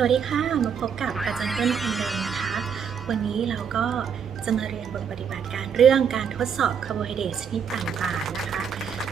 สวัสดีค่ะ มาพบกับอาจารย์เปิ้ลคนเดิมนะคะ วันนี้เราก็จะมาเรียนบทปฏิบัติการเรื่องการทดสอบคาร์โบไฮเดรตชนิดต่างๆนะคะ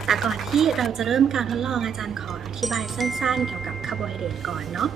แต่ก่อนที่เราจะเริ่มการทดลองอาจารย์ขออธิบายสั้นๆ เกี่ยวกับคาร์โบไฮเดรตก่อนเนาะ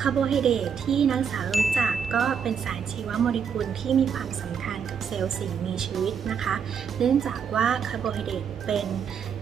คาร์โบไฮเดรตที่นักศึกษารู้จักก็เป็นสารชีวโมเลกุลที่มีความสำคัญกับเซลล์สิ่งมีชีวิตนะคะ เนื่องจากว่าคาร์โบไฮเดรตเป็น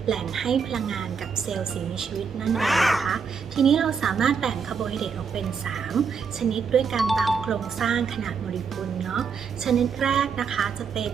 แหล่งให้พลังงานกับเซลล์สิ่งมีชีวิตนั่นเองนะคะ ทีนี้เราสามารถแบ่งคาร์โบไฮเดรตออกเป็น 3 ชนิดด้วยกันตามโครงสร้างขนาดโมเลกุลเนาะ ชนิดแรกนะคะจะเป็น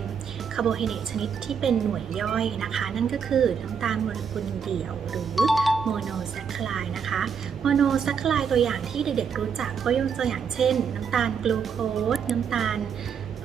คาร์โบไฮเดรตชนิดที่เป็นหน่วยย่อยนะคะ นั่นก็คือน้ำตาลโมเลกุลเดี่ยวหรือโมโนแซคคลายนะคะ โมโนแซคคลายตัวอย่างที่เด็กๆรู้จักก็ยกตัวอย่างเช่น น้ำตาลกลูโคส น้ำตาล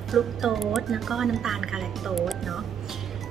ฟรุกโตสแล้วก็น้ำตาลกาแลคโตสเนาะ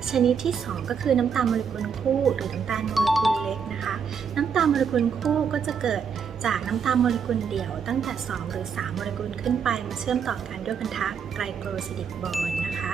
ชนิดที่ 2 ก็คือน้ำตาลโมเลกุลคู่หรือน้ำตาลโมเลกุลเล็กนะคะ น้ำตาลโมเลกุลคู่ก็จะเกิดจากน้ำตาลโมเลกุลเดี่ยวตั้งแต่ 2 หรือ 3 โมเลกุลขึ้นไปมาเชื่อมต่อกันด้วยพันธะไกลโครซิดิกบอนนะคะ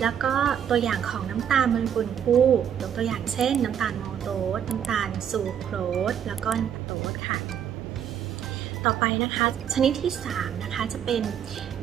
แล้วก็ตัวอย่างของน้ำตาลโมเลกุลคู่ยกตัวอย่างเช่น น้ำตาลโมโตสน้ำตาลซูโครสแล้วก็น้ำตาลโตสค่ะ ต่อไปนะคะชนิดที่ 3 นะคะ จะเป็น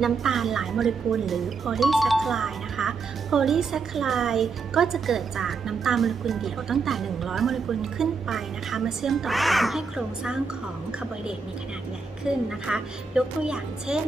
น้ำตาลหลายโมเลกุลหรือโพลีแซคคลายนะคะโพลีแซคคลายก็จะเกิดจากน้ำตาลโมเลกุลเดี่ยวตั้งแต่ 100 โมเลกุลขึ้นไปนะคะ มาเชื่อมต่อกันให้โครงสร้างของคาร์โบไฮเดรตมีขนาดใหญ่ขึ้นนะคะ ยกตัวอย่างเช่น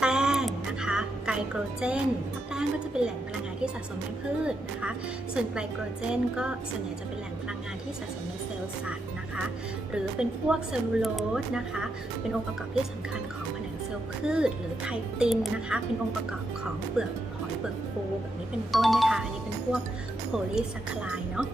แป้งนะคะ ไกลโครเจนแป้งก็จะเป็นแหล่งพลัง ที่สะสมในพืชนะคะ ส่วนไกลโครเจนก็ส่วนใหญ่จะเป็นแหล่งพลังงานที่สะสมในเซลล์สัตว์นะคะ หรือเป็นพวกเซลลูโลสนะคะ เป็นองค์ประกอบที่สำคัญของผนังเซลล์พืช หรือไพตินนะคะ เป็นองค์ประกอบของเปลือกหอยเปลือกปูแบบนี้เป็นต้นนะคะ อันนี้เป็นพวกโพลีแซคคลายเนาะ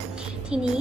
ทีนี้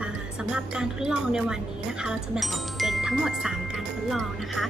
อ่าสำหรับการทดลองในวันนี้นะคะ เราจะแบ่งออกเป็นทั้งหมด 3 การทดลองนะคะ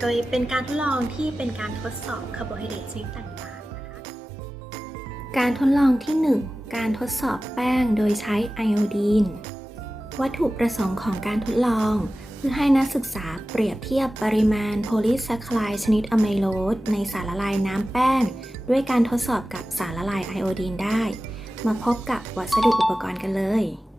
โดยเป็นการทดลองที่เป็นการทดสอบคาร์โบไฮเดรตชนิดต่าง การทดลองที่ 1 การทดสอบแป้งโดยใช้ไอโอดีน วัตถุประสงค์ของการทดลอง เพื่อให้นักศึกษาเปรียบเทียบปริมาณโพลีแซคคลายชนิดอะไมโลสในสารละลายน้ำแป้ง ด้วยการทดสอบกับสารละลายไอโอดีนได้ มาพบกับวัสดุอุปกรณ์กันเลย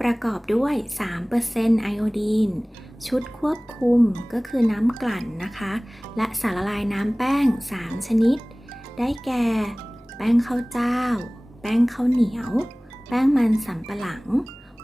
ประกอบด้วย 3%ไอโอดีน ชุดควบคุมก็คือน้ำกลั่นนะคะ และสารละลายน้ำแป้ง 3 ชนิด ได้แก่ แป้งข้าวเจ้า แป้งข้าวเหนียว แป้งมันสำปะหลัง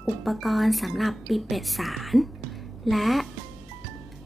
อุปกรณ์สำหรับปิเป็ดสาร และ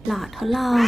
หลอดทดลอง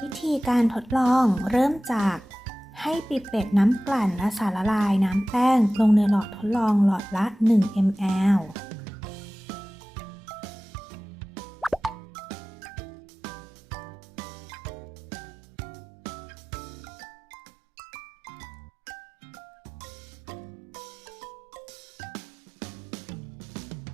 วิธีการทดลองเริ่มจากให้ปิเป็ดน้ำกลั่นและสารละลายน้ำแป้งลงในหลอดทดลองหลอดละ 1 ml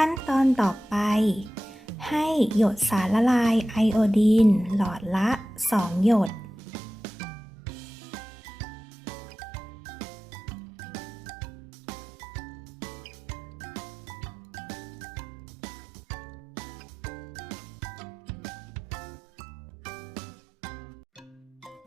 ขั้นตอนต่อไป ให้หยดสารละลายไอโอดีน หลอดละ 2 หยด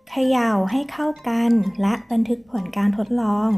เขย่าให้เข้ากันและบันทึกผลการทดลอง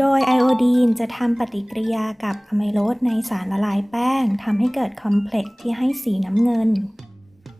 โดยไอโอดีนจะทำปฏิกิริยากับอะไมโลสในสารละลายแป้งทำให้เกิดคอมเพล็กซ์ที่ให้สีน้ำเงิน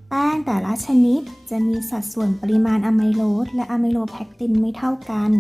แป้งแต่ละชนิดจะมีสัดส่วนปริมาณอะไมโลสและอะไมโลแพคตินไม่เท่ากัน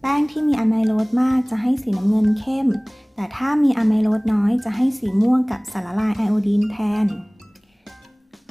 แป้งที่มีอะไมโลสมากจะให้สีน้ำเงินเข้ม แต่ถ้ามีอะไมโลสน้อยจะให้สีม่วงกับสารละลายไอโอดีนแทน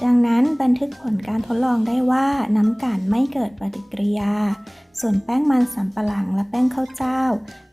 ดังนั้นบันทึกผลการทดลองได้ว่าน้ำกั่นไม่เกิดปฏิกิริยา ส่วนแป้งมันสำปะหลังและแป้งข้าวเจ้า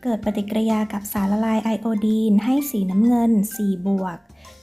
เกิดปฏิกิริยากับสารละลายไอโอดีน ให้สีน้ำเงิน4บวก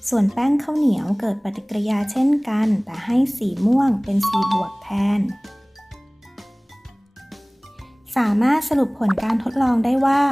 ส่วนแป้งข้าวเหนียวเกิดปฏิกิริยาเช่นกัน แต่ให้สีม่วงเป็น4บวกแทน สามารถสรุปผลการทดลองได้ว่า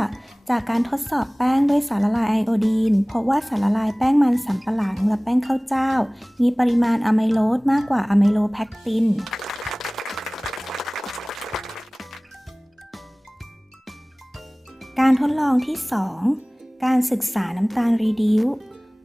จากการทดสอบแป้งด้วยสารละลายไอโอดีนพบว่าสารละลายแป้งมันสำปะหลังและแป้งข้าวเจ้า มีปริมาณอะไมโลสมากกว่าอะไมโลแพคติน การทดลองที่ 2 การศึกษาน้ำตาลรีดิว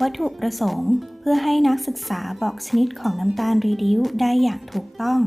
วัตถุประสงค์ เพื่อให้นักศึกษาบอกชนิดของน้ำตาลรีดิวได้อย่างถูกต้อง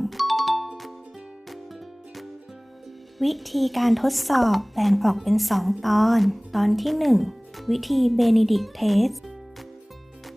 วิธีการทดสอบแบ่งออกเป็น 2 ตอน ตอนที่ 1 วิธีเบน e ดิกเทส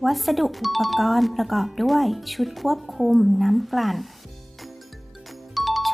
วัสดุอุปกรณ์ประกอบด้วยชุดควบคุมน้ำกลั่น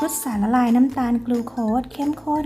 ชุดสารละลายน้ำตาลกลูโคสเข้มข้น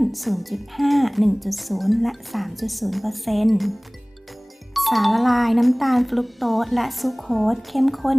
0.5 1.0 และ 3.0%สารละลายน้ำตาลฟรุกโตสและซูโคสเข้มข้น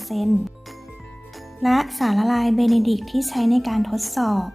1.0%และสารละลายเบเนดิกที่ใช้ในการทดสอบ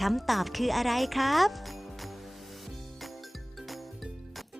คำตอบคืออะไรครับ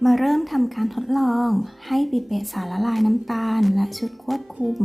มาเริ่มทำการทดลอง ให้ปิเปตสารละลายน้ำตาล และชุดควบคุม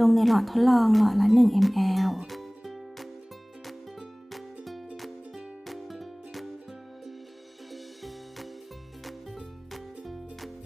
ลงในหลอดทดลองหลอดละ 1 ml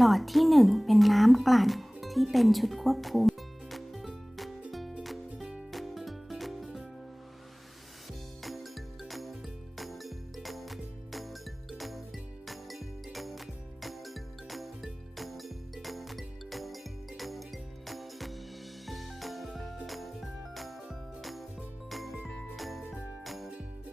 หลอดที่ 1 เป็นน้ำกลั่นที่เป็นชุดควบคุม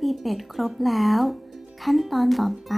ปีเป็ดครบแล้ว ขั้นตอนต่อไป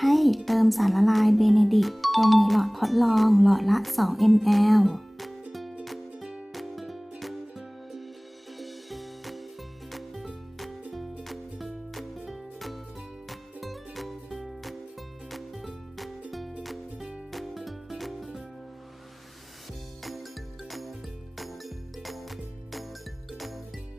ให้เติมสารละลายเบเนดิกลงในหลอดทดลองหลอดละ 2 ml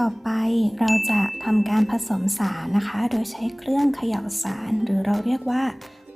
ต่อไปเราจะทำการผสมสารนะคะ โดยใช้เครื่องเขย่าสารหรือเราเรียกว่า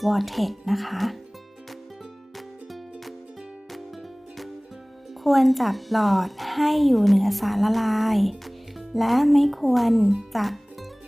vortex นะคะ ควรจับหลอดให้อยู่เหนือสารละลาย และไม่ควรจับ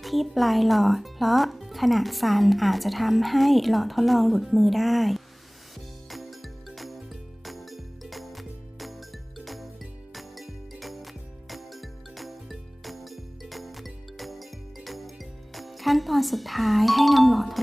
ที่ปลายหลอด เพราะขณะสั่นอาจจะทำให้หลอดทดลองหลุดมือได้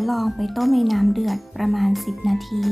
ลองไปต้มในน้ำเดือดประมาณ 10 นาที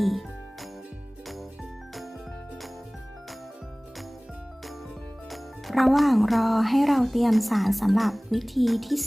ระหว่างรอให้เราเตรียมสารสำหรับวิธีที่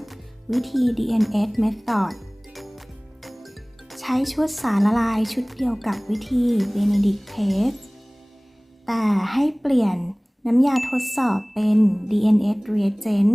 2 วิธี DNS method ใช้ชุดสารละลายชุดเดียวกับวิธี Benedict test แต่ให้เปลี่ยนน้ำยาทดสอบเป็น DNS reagent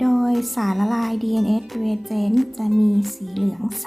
โดยสารละลาย DNS reagent จะมีสีเหลืองใส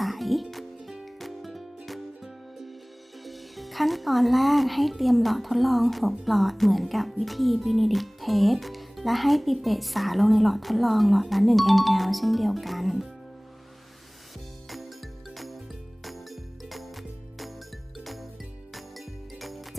ขั้นตอนแรกให้เตรียมหลอดทดลอง 6 หลอดเหมือนกับวิธี Benedict test และให้ปิเปตสารลงในหลอดทดลองหลอดละ 1 ml เช่นเดียวกัน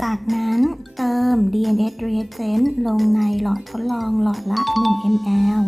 จากนั้นเติม DNS reagent ลงในหลอดทดลองหลอดละ 1 ml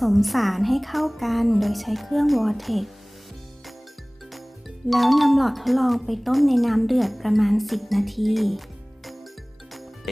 สมสารให้เข้ากันโดยใช้เครื่อง Vortex แล้วนำหลอดทดลองไปต้มในน้ำเดือดประมาณ 10 นาที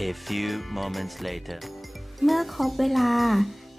A few moments later. เมื่อครบเวลา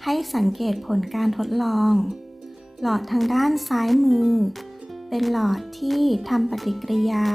ให้สังเกตผลการทดลอง หลอดทางด้านซ้ายมือ เป็นหลอดที่ทำปฏิกิริยา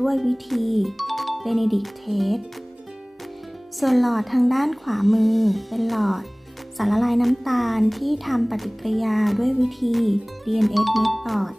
ด้วยวิธี Benedict test ส่วนหลอดทางด้านขวามือเป็นหลอด สารละลายน้ำตาลที่ทำปฏิกิริยาด้วยวิธี DNS method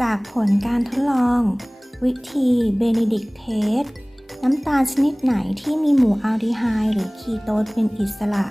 จากผลการทดลอง วิธีเบน e ดิกเทสน้ำตาลชนิดไหนที่มีหมู่อัลดีไฮด์หรือคีโตนเป็นอิสระ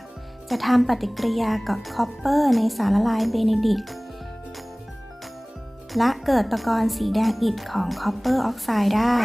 จะทำปฏิกิริยากับคอปเปอร์ในสารละลายเบน e ดิก และเกิดตะกอนสีแดงอิฐของคอปเปอร์ออกไซด์ได้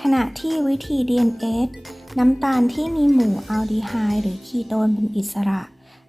ขณะที่วิธี DNS น้ำตาลที่มีหมู่อัลดีไฮด์หรือคีโตนเป็นอิสระ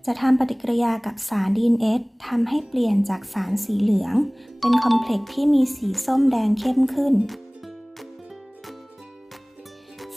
จะทำปฏิกิริยากับสาร DNS ทำให้เปลี่ยนจากสารสีเหลือง เป็นคอมเพล็กซ์ที่มีสีส้มแดงเข้มขึ้น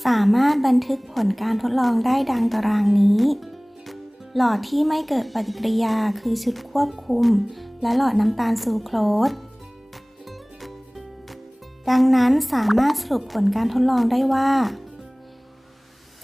สามารถบันทึกผลการทดลองได้ดังตารางนี้ หลอดที่ไม่เกิดปฏิกิริยาคือชุดควบคุม และหลอดน้ำตาลซูโครสดังนั้นสามารถสรุปผลการทดลองได้ว่า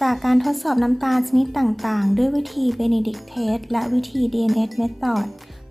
จากการทดสอบน้ำตาลชนิดต่างๆ ด้วยวิธี Benedict Test และวิธี DNS Method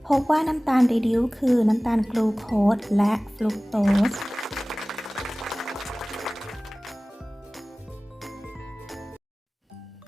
พบว่าน้ำตาล reduce คือน้ำตาลกลูโคสและฟรุกโตส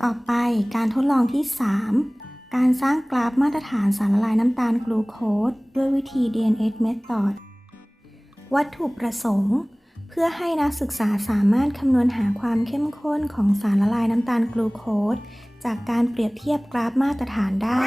ต่อไปการทดลองที่ 3 การสร้างกราฟมาตรฐานสารละลายน้ำตาลกลูโคสด้วยวิธี DNS Method วัตถุประสงค์ เพื่อให้นักศึกษาสามารถคำนวณหาความเข้มข้นของสารละลายน้ำตาลกลูโคสจากการเปรียบเทียบกราฟมาตรฐานได้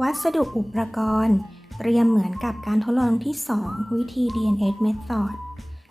วัสดุอุปกรณ์ เตรียมเหมือนกับการทดลองที่ 2 วิธี DNS Method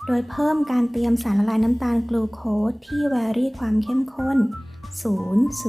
โดยเพิ่มการเตรียมสารละลายน้ำตาลกลูโคสที่แวรี่ความเข้มข้น 0 0.2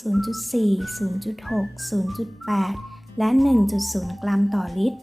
0.4 0.6 0.8 และ 1.0 กรัมต่อลิตร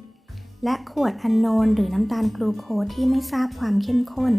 และขวดอันโนนหรือน้ำตาลกลูโคสที่ไม่ทราบความเข้มข้น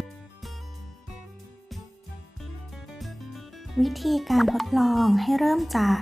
วิธีการทดลองให้เริ่มจาก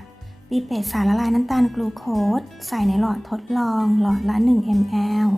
ปีเปตสารละลายน้ำตาลกลูโคสใส่ในหลอดทดลองหลอดละ 1 ml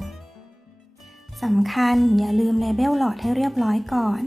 สำคัญอย่าลืมเลเบลหลอดให้เรียบร้อยก่อน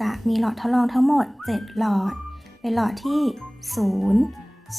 จะมีหลอดทดลองทั้งหมด 7 หลอด เป็นหลอดที่ 0 0.2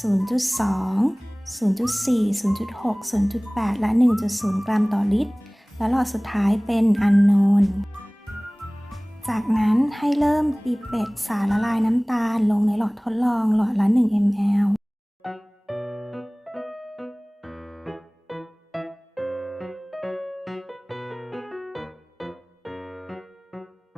0.4 0.6 0.8 และ 1.0 กรัมต่อลิตร และหลอดสุดท้ายเป็นอันโนน จากนั้นให้เริ่มปีเป็ดสารละลายน้ำตาลลงในหลอดทดลองหลอดละ 1 ml –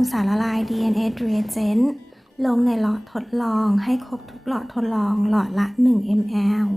ให้เติมสารละลาย DNS reagent ลงในหลอดทดลองให้ครบทุกหลอดทดลองหลอดละ 1 ml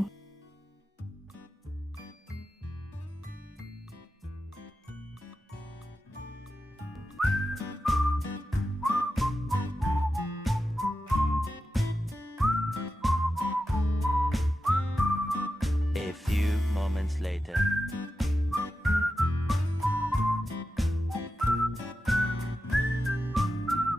A few moments later..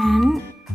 นั้น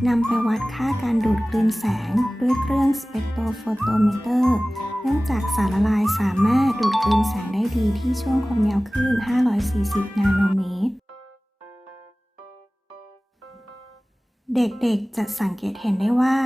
นำไปวัดค่าการดูดกลืนแสงด้วยเครื่องสเปกโทรโฟโตเมเตอร์ เนื่องจากสารละลายสามารถดูดกลืนแสงได้ดีที่ช่วงความยาวคลื่น 540 นาโนเมตร เด็กๆจะสังเกตเห็นได้ว่า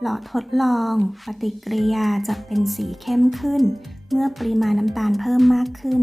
หลอดทดลองปฏิกิริยาจะเป็นสีเข้มขึ้น เมื่อปริมาณน้ำตาลเพิ่มมากขึ้น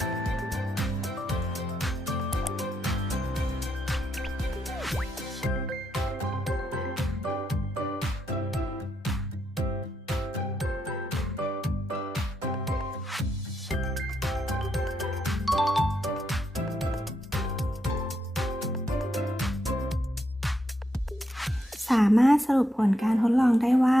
สามารถสรุปผลการทดลองได้ว่า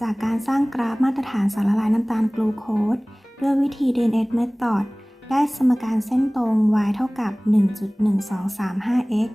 จากการสร้างกราฟมาตรฐานสารละลายน้ำตาลกลูโคสด้วยวิธี DNS Method ได้สมการเส้นตรง y เท่ากับ 1.1235x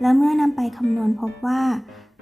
และเมื่อนำไปคำนวณพบว่า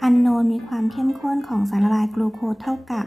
อันโนนมีความเข้มข้นของสารละลายกลูโคสเท่ากับ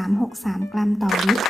0.363 กรัมต่อลิตร